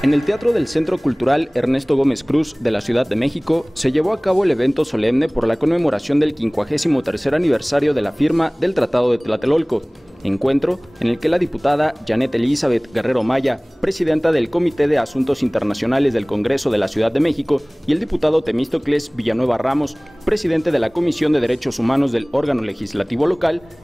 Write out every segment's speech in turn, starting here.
En el Teatro del Centro Cultural Ernesto Gómez Cruz de la Ciudad de México se llevó a cabo el evento solemne por la conmemoración del 53 aniversario de la firma del Tratado de Tlatelolco, encuentro en el que la diputada Janet Elizabeth Guerrero Maya, presidenta del Comité de Asuntos Internacionales del Congreso de la Ciudad de México, y el diputado Temístocles Villanueva Ramos, presidente de la Comisión de Derechos Humanos del órgano legislativo local,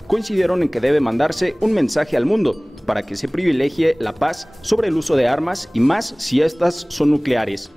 coincidieron en que debe mandarse un mensaje al mundo para que se privilegie la paz sobre el uso de armas y más si estas son nucleares.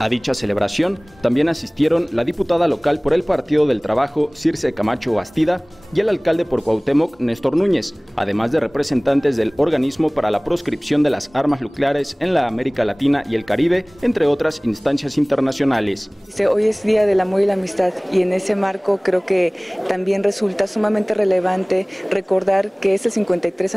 A dicha celebración también asistieron la diputada local por el Partido del Trabajo, Circe Camacho Bastida, y el alcalde por Cuauhtémoc, Néstor Núñez, además de representantes del Organismo para la Proscripción de las Armas Nucleares en la América Latina y el Caribe, entre otras instancias internacionales. Hoy es Día del Amor y la Amistad y en ese marco creo que también resulta sumamente relevante recordar que es el 53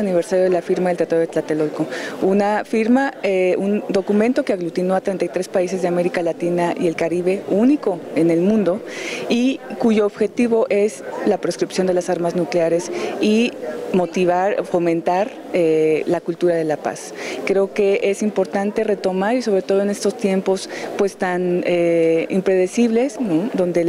aniversario de la firma del Tratado de Tlatelolco, una firma, eh, un documento que aglutinó a 33 países de América Latina y el Caribe, único en el mundo, y cuyo objetivo es la proscripción de las armas nucleares y motivar, fomentar eh, la cultura de la paz. Creo que es importante retomar y sobre todo en estos tiempos pues tan eh, impredecibles, donde el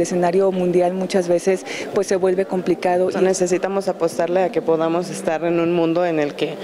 escenario mundial muchas veces pues se vuelve complicado. necesitamos apostarle a que podamos estar en un mundo en el que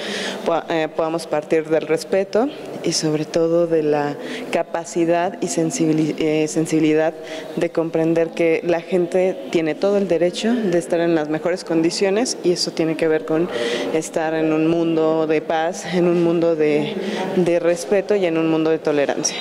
eh, podamos partir del respeto y sobre todo de la capacidad y sensibilidad de comprender que la gente tiene todo el derecho de estar en las mejores condiciones y eso tiene que ver con estar en un mundo de paz, en un mundo de, de respeto y en un mundo de tolerancia.